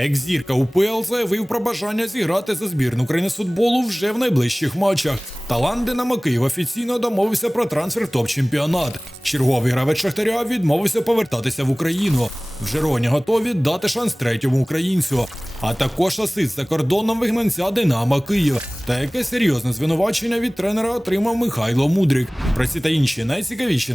Екс-зірка УПЛ заявив про бажання зіграти за збірну України з футболу вже в найближчих матчах. Талант Динамо Київ офіційно домовився про трансфер топ-чемпіонат. Черговий гравець Шахтаря відмовився повертатися в Україну. В Жироні готові дати шанс третьому українцю, а також асист за кордоном вигнанця Динамо Київ. Та яке серйозне звинувачення від тренера отримав Михайло Мудрик. Про ці та інші найцікавіші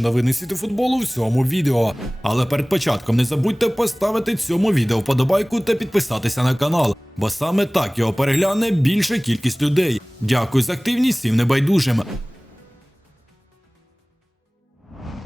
новини світу футболу в цьому відео. Але перед початком не забудьте поставити цьому відео вподобайку та підписатися на канал, бо саме так його перегляне більша кількість людей. Дякую за активність всім небайдужим.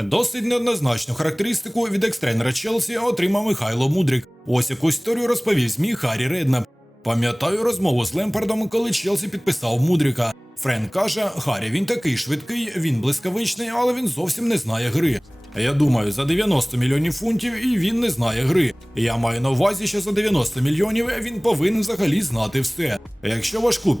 Досить неоднозначну характеристику від екс-тренера Челсі отримав Михайло Мудрик. Ось яку історію розповів ЗМІ Харі Реднап. Пам'ятаю розмову з Лемпардом, коли Челсі підписав Мудрика. Френк каже: Харі, він такий швидкий, він блискавичний, але він зовсім не знає гри. Я думаю, за 90 мільйонів фунтів і він не знає гри. Я маю на увазі, що за 90 мільйонів він повинен взагалі знати все. Якщо ваш клуб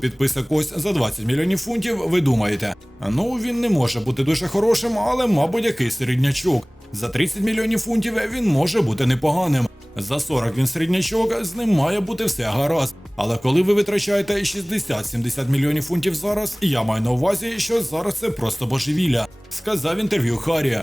підпише когось за 20 мільйонів фунтів, ви думаєте, ну він не може бути дуже хорошим, але, мабуть, якийсь середнячок. За 30 мільйонів фунтів він може бути непоганим. За 40 він середнячок, з ним має бути все гаразд. Але коли ви витрачаєте 60-70 мільйонів фунтів зараз, я маю на увазі, що зараз це просто божевілля, сказав інтерв'ю Харрі.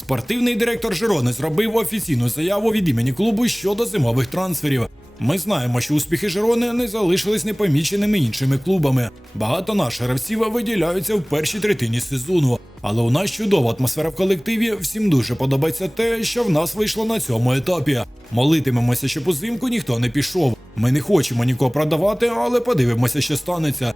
Спортивний директор Жирони зробив офіційну заяву від імені клубу щодо зимових трансферів. Ми знаємо, що успіхи Жирони не залишились непоміченими іншими клубами. Багато наших гравців виділяються в першій третині сезону. Але у нас чудова атмосфера в колективі. Всім дуже подобається те, що в нас вийшло на цьому етапі. Молитимемося, щоб узимку ніхто не пішов. Ми не хочемо нікого продавати, але подивимося, що станеться.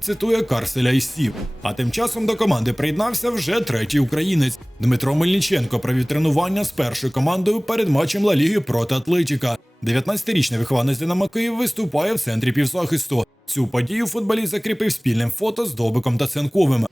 Цитує Карселя і Сів. А тим часом до команди приєднався вже третій українець. Дмитро Мельниченко провів тренування з першою командою перед матчем Ла Ліги проти Атлетіка. 19-річний вихованець Динамо Київ виступає в центрі півзахисту. Цю подію футболіст закріпив спільним фото з Довбиком та Ценковим.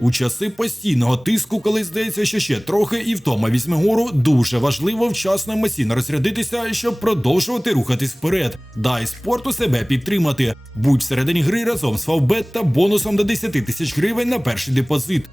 У часи постійного тиску, коли здається, що ще трохи і втома візьме гору, дуже важливо вчасно емоційно розрядитися, щоб продовжувати рухатись вперед. Дай спорту себе підтримати. Будь всередині гри разом з Фавбет та бонусом до 10 тисяч гривень на перший депозит.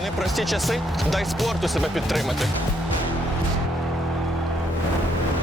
У непрості часи дай спорту себе підтримати.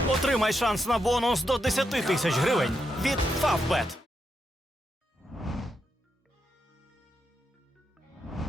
Отримай шанс на бонус до 10 тисяч гривень від Favbet.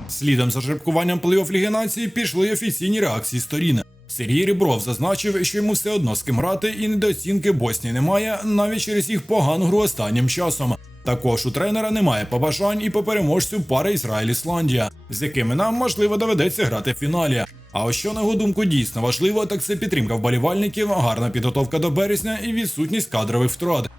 Слідом за жеребкуванням плей-офф Ліги Нації пішли офіційні реакції сторін. Сергій Рібров зазначив, що йому все одно з ким грати і недооцінки Боснії немає навіть через їх погану гру останнім часом. Також у тренера немає побажань і по переможцю пари Ізраїль-Ісландія, з якими нам можливо доведеться грати в фіналі. А ось що на його думку дійсно важливо, так це підтримка вболівальників, гарна підготовка до березня і відсутність кадрових втрат.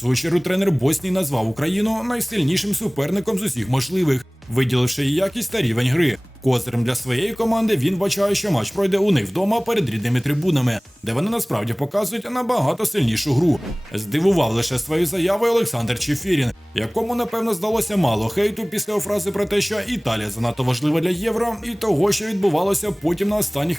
Свою тренер Боснії назвав Україну найсильнішим суперником з усіх можливих, виділивши її якість та рівень гри. Козирем для своєї команди він бачає, що матч пройде у них вдома перед рідними трибунами, де вони насправді показують набагато сильнішу гру. Здивував лише своєю заявою Олександр Чефірін, якому напевно здалося мало хейту після фрази про те, що Італія занадто важлива для євро, і того, що відбувалося потім на останніх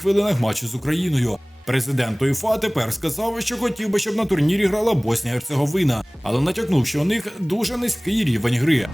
хвилинах матчу з Україною. Президент УЄФА тепер сказав, що хотів би, щоб на турнірі грала Боснія Герцеговина, але натякнув, що у них дуже низький рівень гри.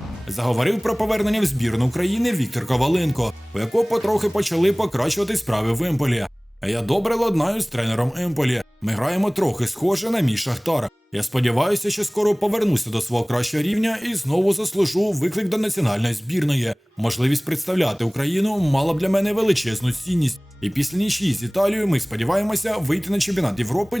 Заговорив про повернення в збірну України Віктор Коваленко, у якого потрохи почали покращувати справи в Емполі. Я добре ладнаю з тренером Емполі. Ми граємо трохи схоже на мій шахтар. Я сподіваюся, що скоро повернуся до свого кращого рівня і знову заслужу виклик до національної збірної. Можливість представляти Україну мала б для мене величезну цінність. І після нічії з Італією ми сподіваємося вийти на чемпіонат Європи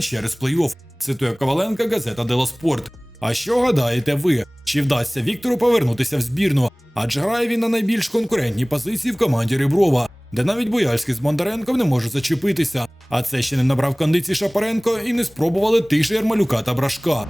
через плей-офф. Цитує Коваленка газета Дело Спорт. А що гадаєте ви? Чи вдасться Віктору повернутися в збірну? Адже грає він на найбільш конкурентній позиції в команді Риброва, де навіть Бояльський з Бондаренком не можуть зачепитися. А це ще не набрав кондиції Шапаренко і не спробували тих же Ярмалюка та Брашка.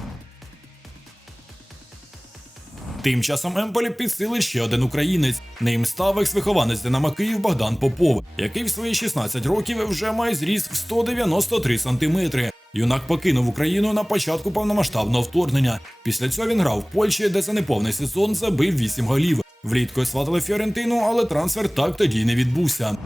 Тим часом Емполі підсилив ще один українець. Ним став екс-вихованець Динамо Київ Богдан Попов, який в свої 16 років вже має зріст в 193 сантиметри. Юнак покинув Україну на початку повномасштабного вторгнення. Після цього він грав в Польщі, де за неповний сезон забив 8 голів. Влітку сватали Фіорентину, але трансфер так тоді не відбувся.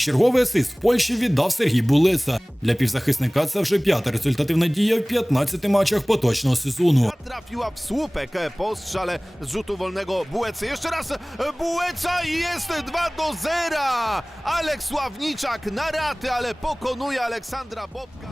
Черговий асист в Польщі віддав Сергій Булеца. Для півзахисника це вже п'ята результативна дія в 15 матчах поточного сезону. trafiła w słupek e, po strzale z rzutu wolnego Bułecy. Jeszcze raz e, Bułeca i jest 2 do 0. Aleks Ławniczak na raty, ale pokonuje Aleksandra Bobka.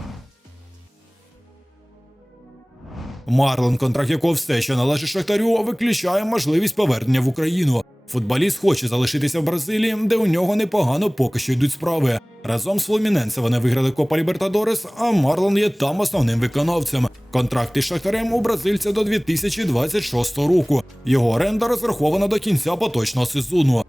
Марлен, контракт якого все, що належить Шахтарю, виключає можливість повернення в Україну. Футболіст хоче залишитися в Бразилії, де у нього непогано поки що йдуть справи. Разом з Флуміненсе вони виграли Копа Лібертадорес, а Марлен є там основним виконавцем. Контракт із Шахтарем у бразильця до 2026 року. Його оренда розрахована до кінця поточного сезону.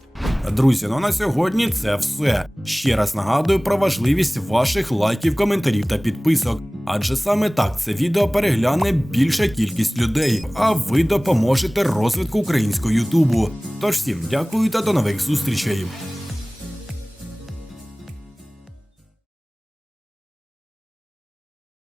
Друзі, ну на сьогодні це все. Ще раз нагадую про важливість ваших лайків, коментарів та підписок. Адже саме так це відео перегляне більша кількість людей, а ви допоможете розвитку українського Ютубу. Тож всім дякую та до нових зустрічей.